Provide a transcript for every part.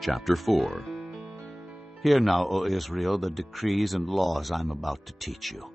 Chapter 4 Hear now, O Israel, the decrees and laws I am about to teach you.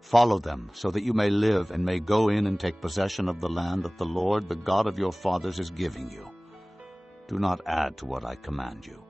Follow them, so that you may live and may go in and take possession of the land that the Lord, the God of your fathers, is giving you. Do not add to what I command you,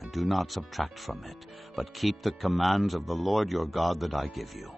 and do not subtract from it, but keep the commands of the Lord your God that I give you.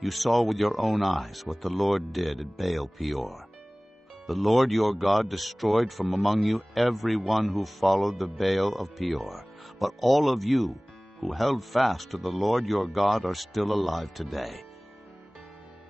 You saw with your own eyes what the Lord did at Baal Peor. The Lord your God destroyed from among you every one who followed the Baal of Peor. But all of you who held fast to the Lord your God are still alive today.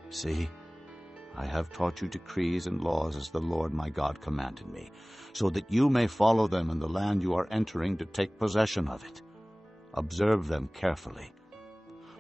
See, I have taught you decrees and laws as the Lord my God commanded me, so that you may follow them in the land you are entering to take possession of it. Observe them carefully.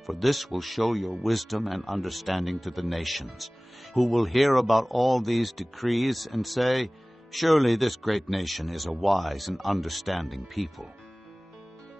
For this will show your wisdom and understanding to the nations, who will hear about all these decrees and say, Surely this great nation is a wise and understanding people.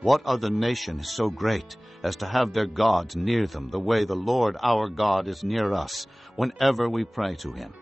What other nation is so great as to have their gods near them the way the Lord our God is near us whenever we pray to him?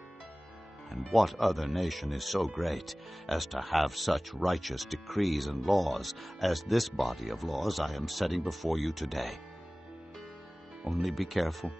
And what other nation is so great as to have such righteous decrees and laws as this body of laws I am setting before you today? Only be careful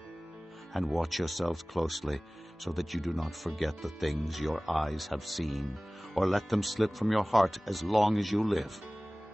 and watch yourselves closely so that you do not forget the things your eyes have seen or let them slip from your heart as long as you live.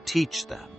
Teach them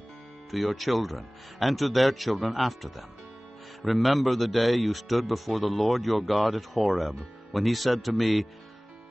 to your children, and to their children after them. Remember the day you stood before the Lord your God at Horeb, when he said to me,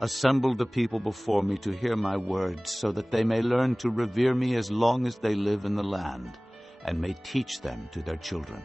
Assemble the people before me to hear my words, so that they may learn to revere me as long as they live in the land, and may teach them to their children.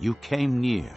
You came near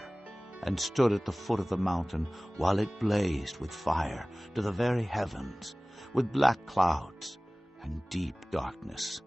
and stood at the foot of the mountain while it blazed with fire to the very heavens, with black clouds and deep darkness.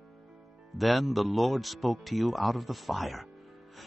Then the Lord spoke to you out of the fire.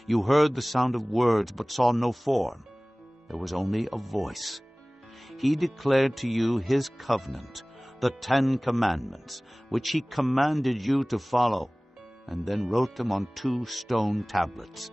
You heard the sound of words, but saw no form. There was only a voice. He declared to you his covenant, the Ten Commandments, which he commanded you to follow, and then wrote them on two stone tablets.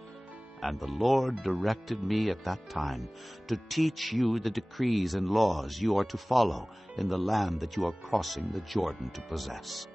And the Lord directed me at that time to teach you the decrees and laws you are to follow in the land that you are crossing the Jordan to possess.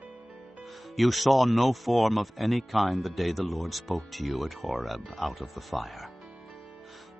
You saw no form of any kind the day the Lord spoke to you at Horeb out of the fire.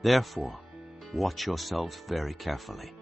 Therefore, watch yourselves very carefully,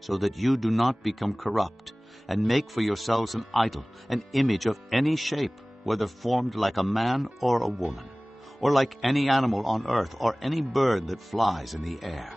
so that you do not become corrupt, and make for yourselves an idol, an image of any shape, whether formed like a man or a woman, or like any animal on earth, or any bird that flies in the air,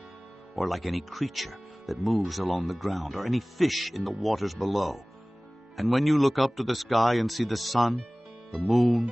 or like any creature that moves along the ground, or any fish in the waters below. And when you look up to the sky and see the sun, the moon,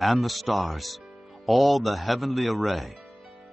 and the stars, all the heavenly array,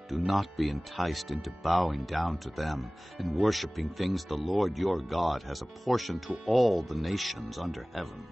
do not be enticed into bowing down to them and worshiping things the Lord your God has apportioned to all the nations under heaven.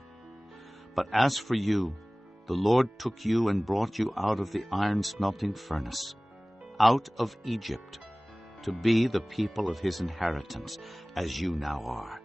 But as for you, the Lord took you and brought you out of the iron smelting furnace, out of Egypt, to be the people of his inheritance, as you now are.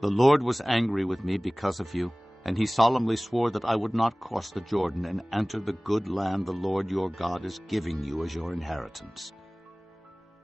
The Lord was angry with me because of you, and he solemnly swore that I would not cross the Jordan and enter the good land the Lord your God is giving you as your inheritance.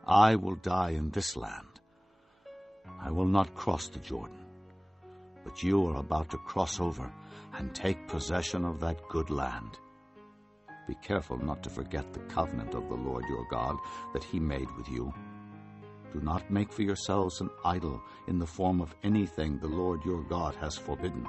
I will die in this land. I will not cross the Jordan. But you are about to cross over and take possession of that good land. Be careful not to forget the covenant of the Lord your God that he made with you do not make for yourselves an idol in the form of anything the Lord your God has forbidden.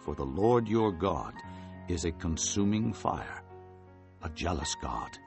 For the Lord your God is a consuming fire, a jealous God.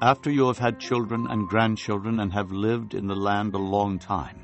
After you have had children and grandchildren and have lived in the land a long time,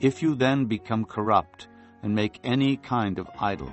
if you then become corrupt and make any kind of idol,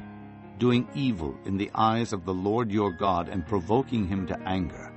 doing evil in the eyes of the Lord your God and provoking him to anger,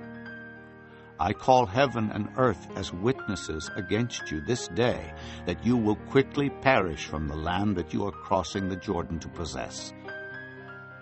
I call heaven and earth as witnesses against you this day that you will quickly perish from the land that you are crossing the Jordan to possess.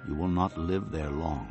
You will not live there long,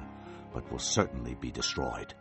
but will certainly be destroyed.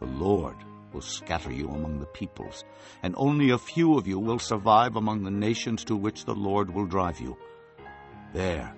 The Lord will scatter you among the peoples, and only a few of you will survive among the nations to which the Lord will drive you. There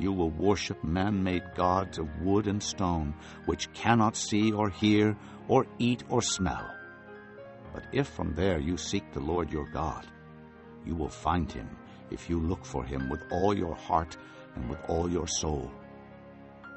you will worship man-made gods of wood and stone, which cannot see or hear or eat or smell. But if from there you seek the Lord your God, you will find him if you look for him with all your heart and with all your soul.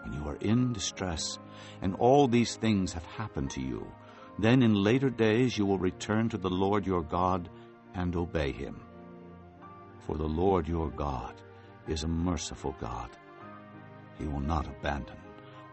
When you are in distress, and all these things have happened to you, then in later days you will return to the Lord your God and obey him. For the Lord your God is a merciful God. He will not abandon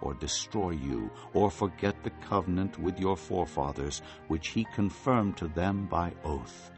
or destroy you, or forget the covenant with your forefathers, which he confirmed to them by oath.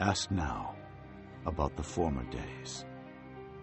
Ask now about the former days,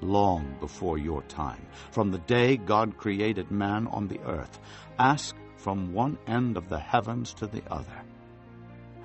long before your time, from the day God created man on the earth. Ask from one end of the heavens to the other.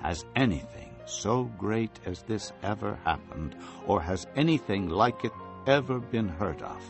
Has anything so great as this ever happened, or has anything like it ever been heard of?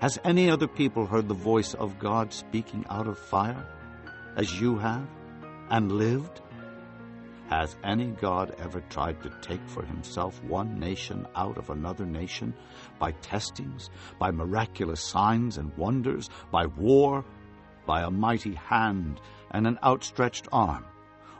Has any other people heard the voice of God speaking out of fire, as you have, and lived? Has any God ever tried to take for himself one nation out of another nation by testings, by miraculous signs and wonders, by war, by a mighty hand and an outstretched arm,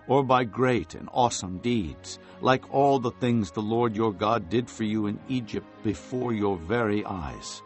or by great and awesome deeds, like all the things the Lord your God did for you in Egypt before your very eyes?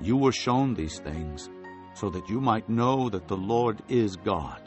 You were shown these things so that you might know that the Lord is God.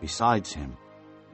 Besides him,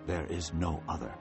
there is no other.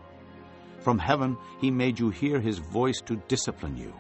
From heaven he made you hear his voice to discipline you.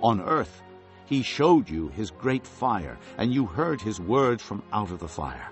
On earth he showed you his great fire, and you heard his words from out of the fire.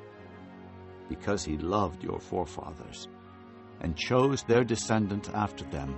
Because he loved your forefathers, and chose their descendant after them,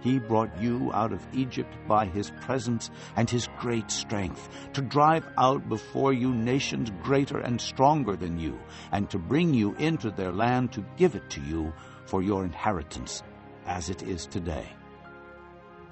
he brought you out of Egypt by his presence and his great strength, to drive out before you nations greater and stronger than you, and to bring you into their land to give it to you for your inheritance, as it is today.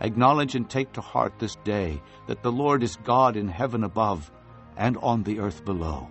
Acknowledge and take to heart this day that the Lord is God in heaven above and on the earth below.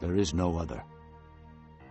There is no other.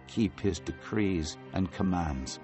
Keep his decrees and commands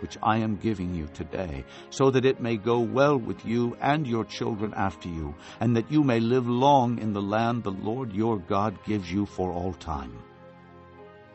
which I am giving you today, so that it may go well with you and your children after you, and that you may live long in the land the Lord your God gives you for all time.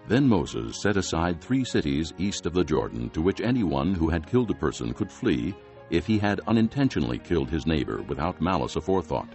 Then Moses set aside three cities east of the Jordan to which anyone who had killed a person could flee if he had unintentionally killed his neighbor without malice aforethought.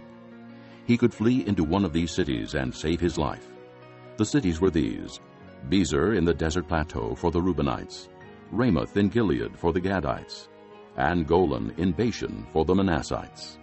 He could flee into one of these cities and save his life. The cities were these Bezer in the desert plateau for the Reubenites, Ramoth in Gilead for the Gadites, and Golan in Bashan for the Manassites.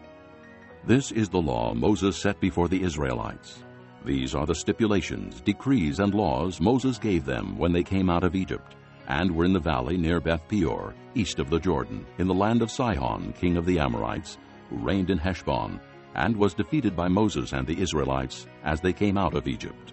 This is the law Moses set before the Israelites. These are the stipulations, decrees, and laws Moses gave them when they came out of Egypt, and were in the valley near Beth Peor, east of the Jordan, in the land of Sihon, king of the Amorites, who reigned in Heshbon, and was defeated by Moses and the Israelites as they came out of Egypt.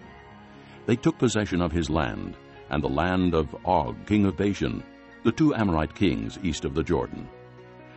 They took possession of his land, and the land of Og, king of Bashan, the two Amorite kings east of the Jordan.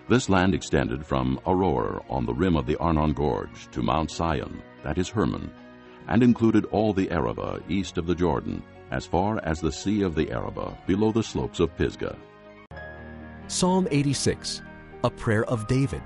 This land extended from Aroer on the rim of the Arnon Gorge to Mount Sion, that is Hermon, and included all the Arabah east of the Jordan, as far as the Sea of the Arabah below the slopes of Pisgah. Psalm 86, a prayer of David.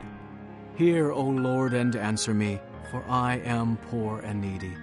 Hear, O Lord, and answer me, for I am poor and needy.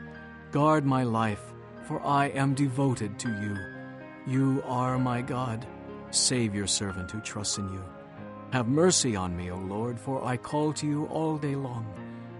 Guard my life for I am devoted to you. You are my God. Save your servant who trusts in you. Have mercy on me, O Lord, for I call to you all day long.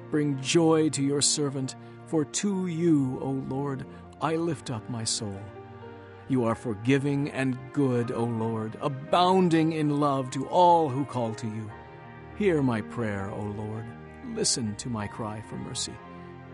Bring joy to your servant, for to you, O Lord, I lift up my soul. You are forgiving and good, O Lord, abounding in love to all who call to you. Hear my prayer, O Lord. Listen to my cry for mercy.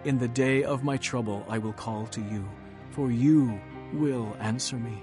In the day of my trouble I will call to you for you will answer me.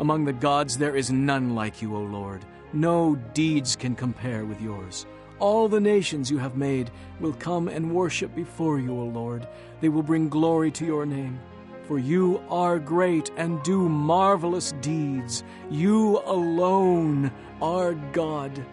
Among the gods there is none like you, O Lord. No deeds can compare with yours. All the nations you have made will come and worship before you, O Lord. They will bring glory to your name. For you are great and do marvelous deeds. You alone are God.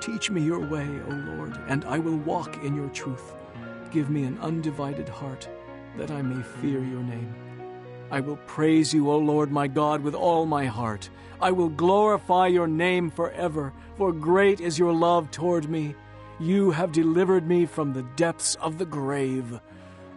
Teach me your way, O Lord, and I will walk in your truth. Give me an undivided heart, that I may fear your name. I will praise you, O Lord my God, with all my heart. I will glorify your name forever, for great is your love toward me. You have delivered me from the depths of the grave.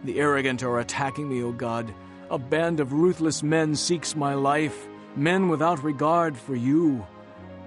The arrogant are attacking me, O God. A band of ruthless men seeks my life, men without regard for you.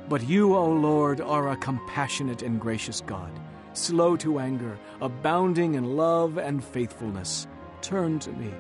But you, O Lord, are a compassionate and gracious God, slow to anger, abounding in love and faithfulness. Turn to me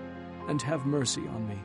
and have mercy on me.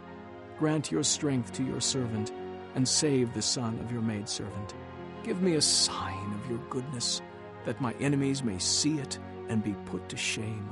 Grant your strength to your servant and save the son of your maidservant. Give me a sign of your goodness, that my enemies may see it and be put to shame.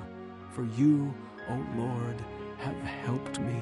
For you, O Lord, have helped me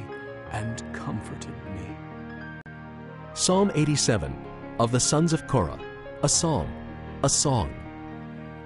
and comforted me. Psalm 87 of the sons of Korah, a psalm, a song.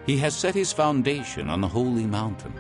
He has set his foundation on the holy mountain.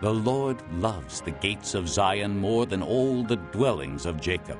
The Lord loves the gates of Zion more than all the dwellings of Jacob.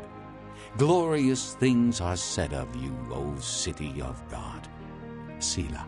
Glorious things are said of you, O city of God. Selah.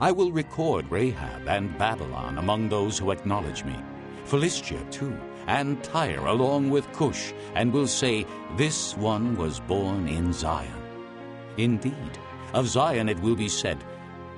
I will record Rahab and Babylon among those who acknowledge me, Philistia too, and Tyre along with Cush, and will say, This one was born in Zion. Indeed, of Zion it will be said,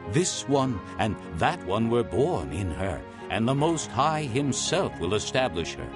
This one and that one were born in her, and the Most High Himself will establish her.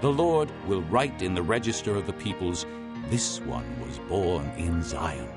The Lord will write in the register of the peoples, This one was born in Zion.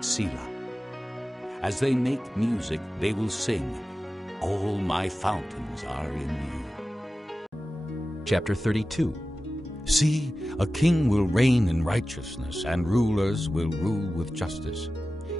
Selah. As they make music, they will sing, All my fountains are in you. Chapter 32 See, a king will reign in righteousness, and rulers will rule with justice.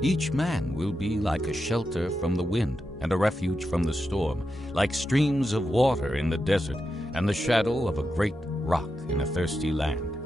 Each man will be like a shelter from the wind, and a refuge from the storm, like streams of water in the desert, and the shadow of a great rock in a thirsty land.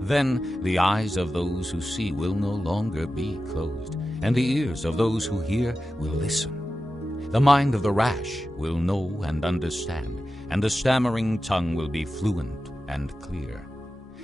Then the eyes of those who see will no longer be closed, and the ears of those who hear will listen. The mind of the rash will know and understand, and the stammering tongue will be fluent and clear.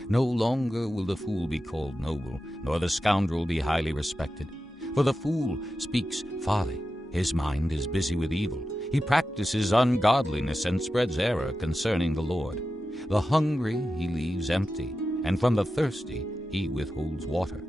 No longer will the fool be called noble, nor the scoundrel be highly respected. For the fool speaks folly, his mind is busy with evil. He practices ungodliness and spreads error concerning the Lord. The hungry he leaves empty, and from the thirsty he withholds water.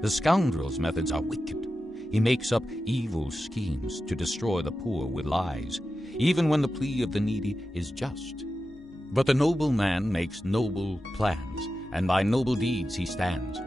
The scoundrel's methods are wicked. He makes up evil schemes to destroy the poor with lies, even when the plea of the needy is just. But the noble man makes noble plans, and by noble deeds he stands.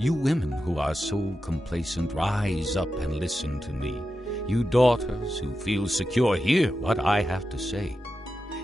You women who are so complacent, rise up and listen to me. You daughters who feel secure, hear what I have to say.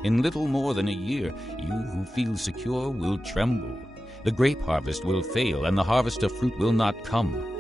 In little more than a year, you who feel secure will tremble. The grape harvest will fail, and the harvest of fruit will not come.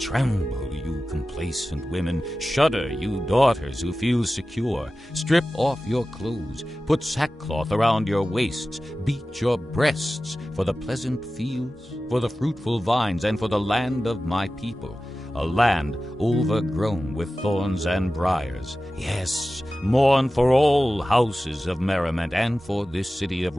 Tremble, you complacent women. Shudder, you daughters who feel secure. Strip off your clothes. Put sackcloth around your waists. Beat your breasts for the pleasant fields, for the fruitful vines, and for the land of my people. A land overgrown with thorns and briers. Yes, mourn for all houses of merriment and for this city of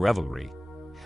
revelry.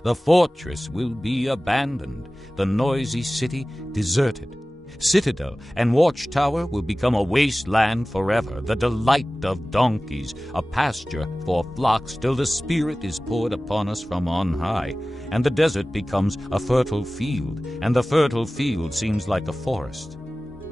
The fortress will be abandoned, the noisy city deserted. Citadel and watchtower will become a waste land forever, the delight of donkeys, a pasture for flocks, till the Spirit is poured upon us from on high, and the desert becomes a fertile field, and the fertile field seems like a forest.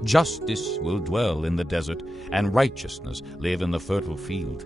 Justice will dwell in the desert, and righteousness live in the fertile field.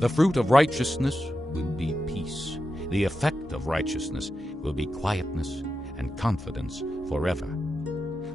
The fruit of righteousness will be peace. The effect of righteousness will be quietness and confidence forever.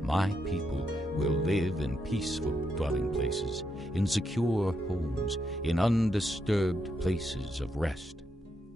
My people will live in peaceful dwelling places, in secure homes, in undisturbed places of rest.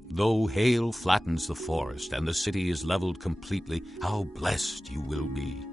Though hail flattens the forest and the city is leveled completely, how blessed you will be,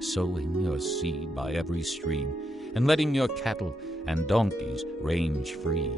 sowing your seed by every stream, and letting your cattle and donkeys range free.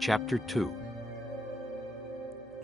Chapter 2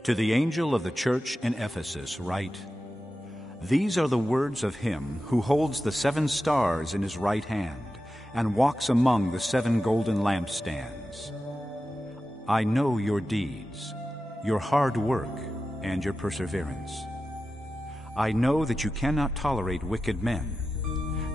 To the angel of the church in Ephesus write, These are the words of him who holds the seven stars in his right hand and walks among the seven golden lampstands. I know your deeds, your hard work, and your perseverance. I know that you cannot tolerate wicked men,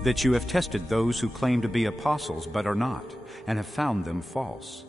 that you have tested those who claim to be apostles but are not, and have found them false.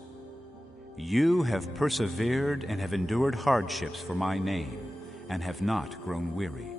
You have persevered and have endured hardships for my name, and have not grown weary.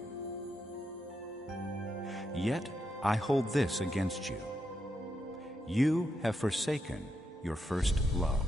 Yet I hold this against you. You have forsaken your first love.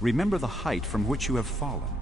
Remember the height from which you have fallen.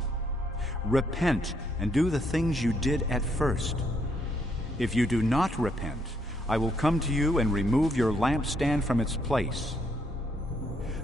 Repent and do the things you did at first. If you do not repent, I will come to you and remove your lampstand from its place.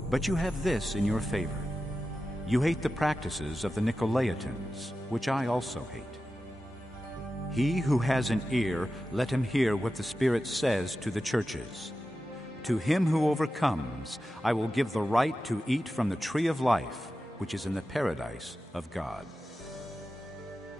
But you have this in your favor. You hate the practices of the Nicolaitans, which I also hate. He who has an ear, let him hear what the Spirit says to the churches. To him who overcomes, I will give the right to eat from the tree of life, which is in the paradise of God.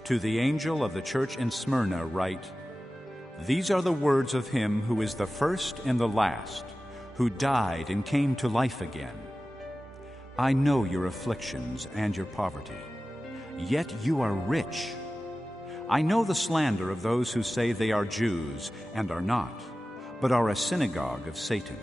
To the angel of the church in Smyrna, write These are the words of him who is the first and the last, who died and came to life again. I know your afflictions and your poverty, yet you are rich. I know the slander of those who say they are Jews and are not, but are a synagogue of Satan.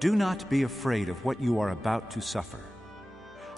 Do not be afraid of what you are about to suffer.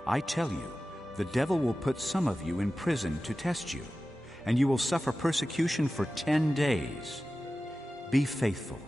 I tell you, the devil will put some of you in prison to test you, and you will suffer persecution for ten days. Be faithful,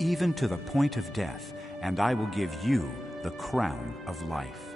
even to the point of death, and I will give you the crown of life.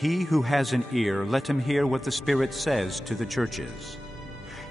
He who has an ear, let him hear what the Spirit says to the churches.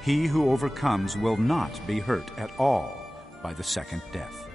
He who overcomes will not be hurt at all by the second death.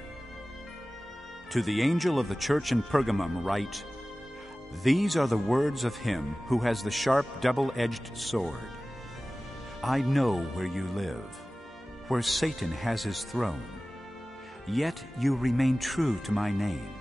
To the angel of the church in Pergamum write, These are the words of him who has the sharp double edged sword. I know where you live, where Satan has his throne. Yet you remain true to my name.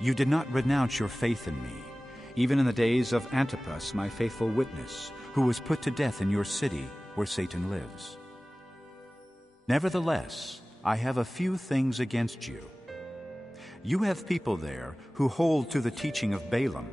You did not renounce your faith in me even in the days of Antipas, my faithful witness, who was put to death in your city where Satan lives. Nevertheless, I have a few things against you. You have people there who hold to the teaching of Balaam,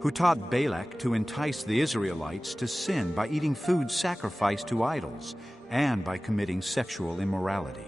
who taught Balak to entice the Israelites to sin by eating food sacrificed to idols and by committing sexual immorality.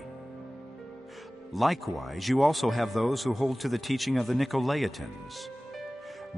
Likewise, you also have those who hold to the teaching of the Nicolaitans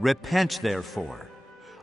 Repent, therefore.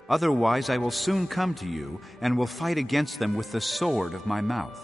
Otherwise, I will soon come to you and will fight against them with the sword of my mouth.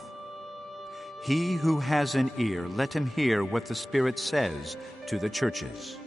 He who has an ear, let him hear what the Spirit says to the churches.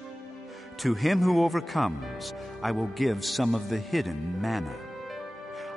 To him who overcomes, I will give some of the hidden manna.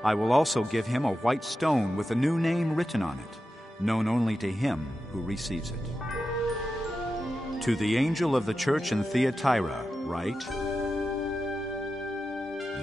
I will also give him a white stone with a new name written on it, known only to him who receives it. To the angel of the church in Thyatira, write,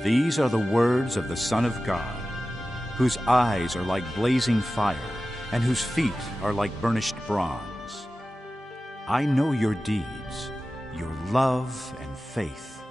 these are the words of the Son of God, whose eyes are like blazing fire, and whose feet are like burnished bronze. I know your deeds, your love and faith,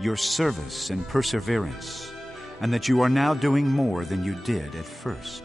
your service and perseverance, and that you are now doing more than you did at first.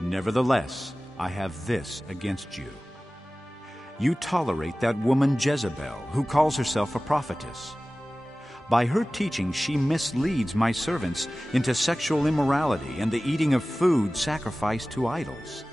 Nevertheless, I have this against you. You tolerate that woman Jezebel, who calls herself a prophetess. By her teaching, she misleads my servants into sexual immorality and the eating of food sacrificed to idols.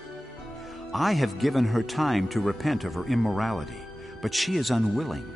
I have given her time to repent of her immorality, but she is unwilling.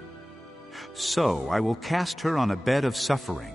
So I will cast her on a bed of suffering,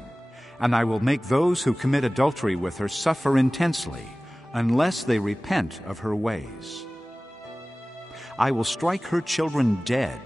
and I will make those who commit adultery with her suffer intensely, unless they repent of her ways. I will strike her children dead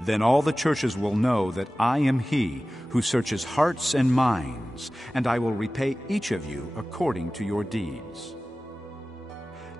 then all the churches will know that I am He who searches hearts and minds, and I will repay each of you according to your deeds.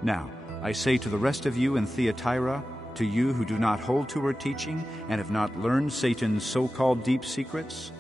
Now, I say to the rest of you in Thyatira, to you who do not hold to her teaching and have not learned Satan's so called deep secrets,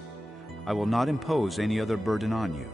I will not impose any other burden on you.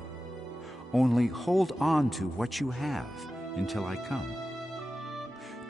Only hold on to what you have until I come.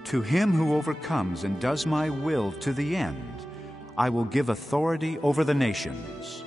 To him who overcomes and does my will to the end, I will give authority over the nations.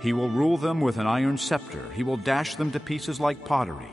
He will rule them with an iron scepter. He will dash them to pieces like pottery,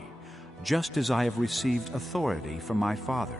just as I have received authority from my Father.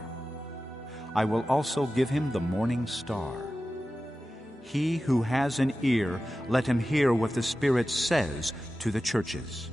I will also give him the morning star. He who has an ear, let him hear what the Spirit says to the churches.